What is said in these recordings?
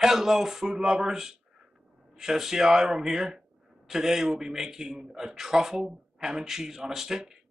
Hello food lovers, Chef Sia Ayrom here. Today we'll be making a truffle ham and cheese on a stick.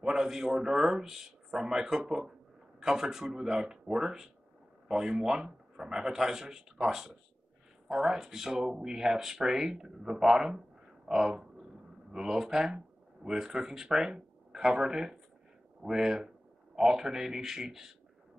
One of the hors d'oeuvres from my cookbook, Comfort Food Without Borders, Volume 1, from appetizers to pastas. Alright, so we have sprayed the bottom of the loaf pan with cooking spray, covered it with alternating sheets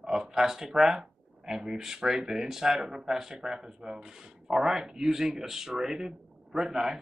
of plastic wrap, and we've sprayed the inside of the plastic wrap as well. All right, using a serrated bread knife,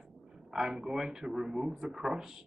I'm going to remove the crust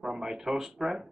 from my toast bread,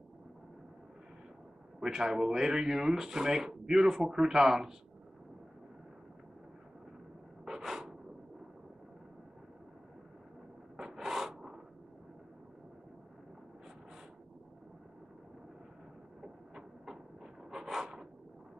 which I will later use to make beautiful croutons.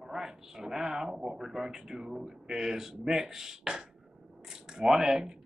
All right, so now what we're going to do is mix one egg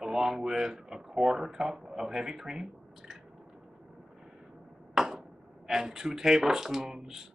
along with a quarter cup of heavy cream and two tablespoons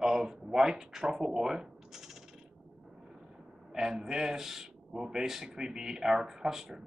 of white truffle oil. And this will basically be our custard.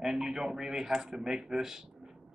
And you don't really have to make this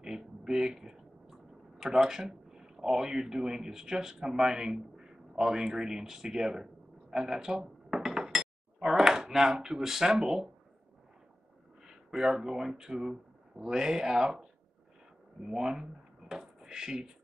a big production. All you're doing is just combining all the ingredients together, and that's all. All right, now to assemble, we are going to lay out one sheet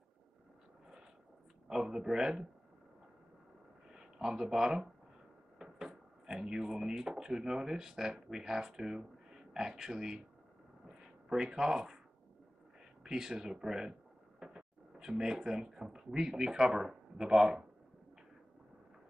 of the bread on the bottom, and you will need to notice that we have to actually break off pieces of bread to make them completely cover the bottom.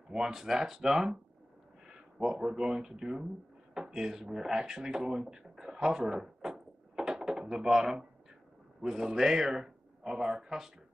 Once that's done, what we're going to do is we're actually going to cover the bottom with a layer of our custard.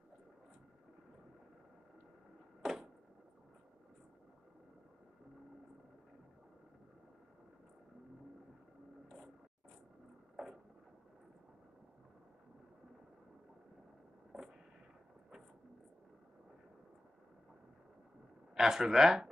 After that,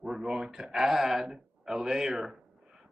we're going to add a layer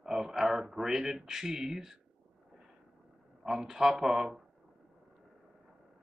of our grated cheese on top of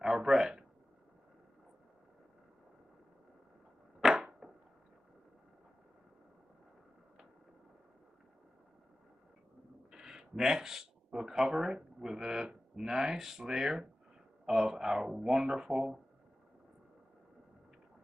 our bread. Next, we'll cover it with a nice layer of our wonderful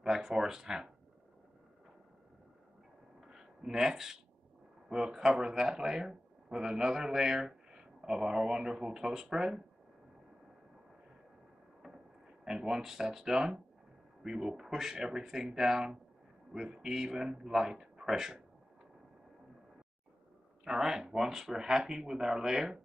Black Forest ham. Next, we'll cover that layer with another layer of our wonderful toast bread. And once that's done, we will push everything down with even light pressure. All right, once we're happy with our layer,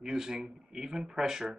using even pressure,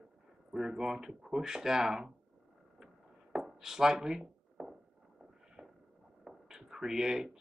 we're going to push down slightly to create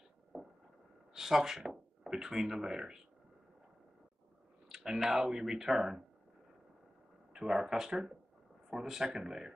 suction between the layers. And now we return to our custard for the second layer.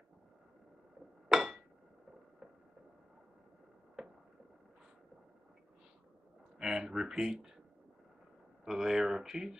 And repeat the layer of cheese.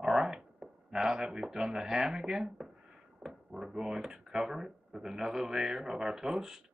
All right, now that we've done the ham again, we're going to cover it with another layer of our toast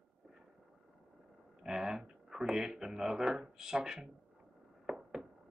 and create another suction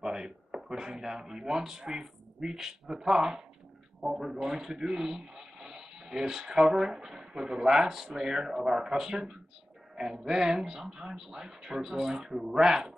by pushing down. Once we've reached the top, what we're going to do is cover it with the last layer of our custard, and then we're going to wrap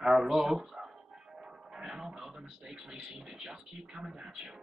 our loaf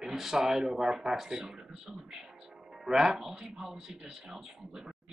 inside of our plastic wrap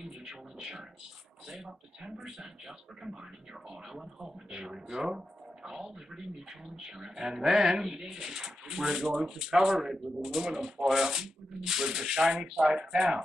mutual insurance. Save up to 10% just for combining your auto and home insurance. There we go. Call Liberty Mutual Insurance. And then we're going to cover it with aluminum foil with the shiny side down.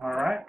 All right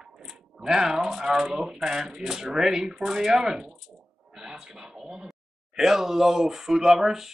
our loaf pan is ready for the oven. Hello, food lovers.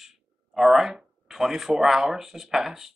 All right, 24 hours has passed,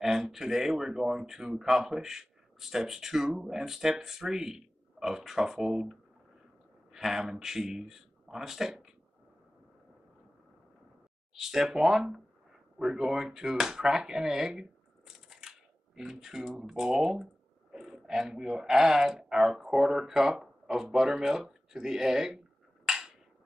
and today we're going to accomplish steps two and step three of truffled ham and cheese on a stick. Step one, we're going to crack an egg into the bowl, and we'll add our quarter cup of buttermilk to the egg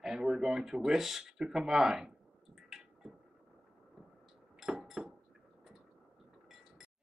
and we're going to whisk to combine.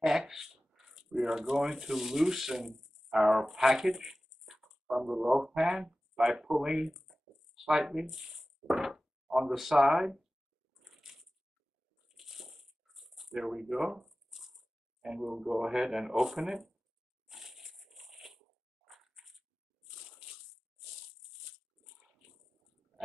Next, we are going to loosen our package from the loaf pan by pulling slightly on the side. There we go. And we'll go ahead and open it.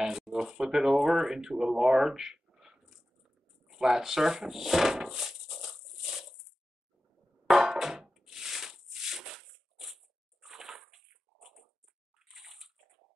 And we'll flip it over into a large flat surface.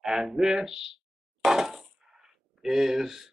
And this is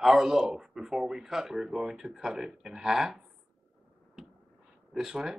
our loaf before we cut it. We're going to cut it in half this way.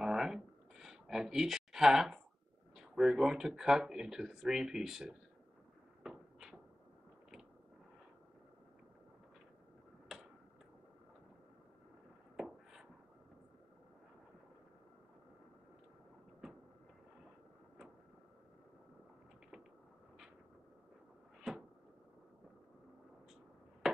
All right. And each half we're going to cut into three pieces.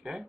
Okay.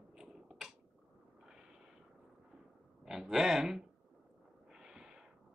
And then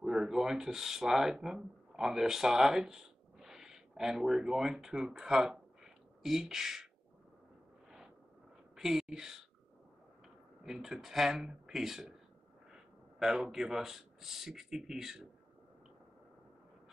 we're going to slide them on their sides and we're going to cut each piece into 10 pieces. That'll give us 60 pieces.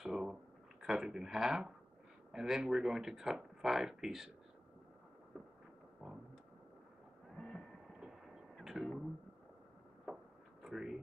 So cut it in half and then we're going to cut five pieces. One, two, three,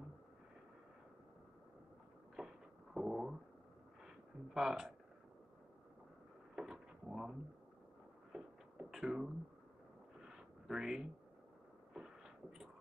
four, and five. One, two, three,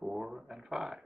four, and five.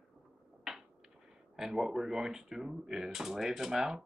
And what we're going to do is lay them out.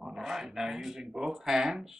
All right, now using both hands,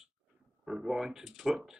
we're going to put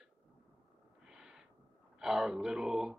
our little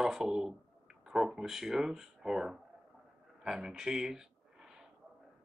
truffle croque monsieurs or ham and cheese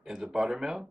in the buttermilk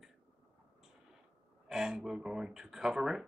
and we're going to cover it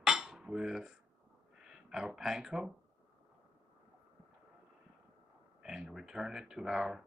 with our panko and return it to our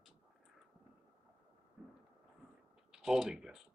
holding vessel.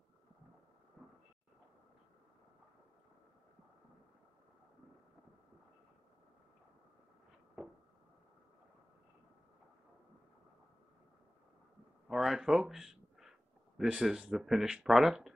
Right, folks, this is the finished product.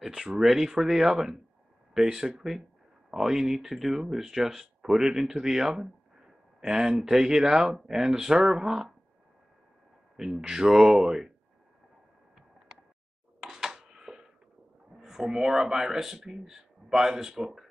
It's ready for the oven. Basically, all you need to do is just put it into the oven and take it out and serve hot. Enjoy. For more of my recipes, buy this book,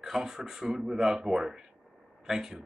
Comfort Food Without Borders. Thank you.